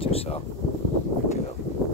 too so Good girl.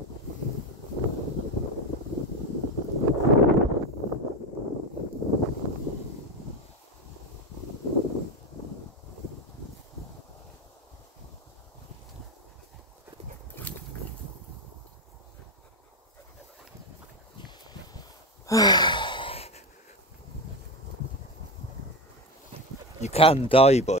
you can die, but